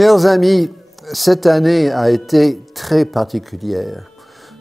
Chers amis, cette année a été très particulière.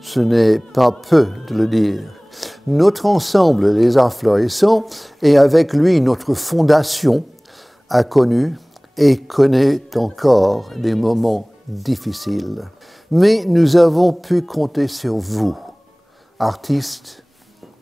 Ce n'est pas peu de le dire. Notre ensemble, les Arts Florissants, et avec lui notre fondation, a connu et connaît encore des moments difficiles. Mais nous avons pu compter sur vous, artistes,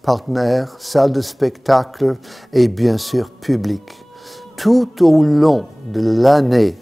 partenaires, salles de spectacle et bien sûr public. Tout au long de l'année,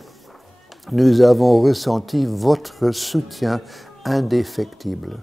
nous avons ressenti votre soutien indéfectible.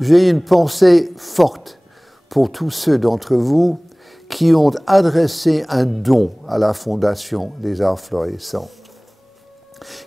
J'ai une pensée forte pour tous ceux d'entre vous qui ont adressé un don à la Fondation des Arts Florissants.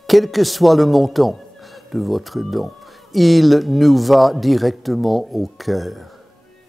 Quel que soit le montant de votre don, il nous va directement au cœur.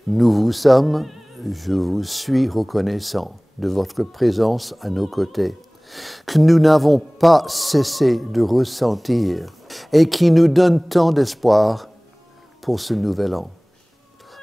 Nous vous sommes, je vous suis reconnaissant de votre présence à nos côtés, que nous n'avons pas cessé de ressentir et qui nous donne tant d'espoir pour ce nouvel an.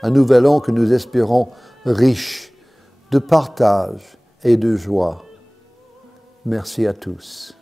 Un nouvel an que nous espérons riche de partage et de joie. Merci à tous.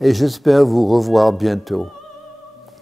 Et j'espère vous revoir bientôt.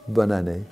Bonne année.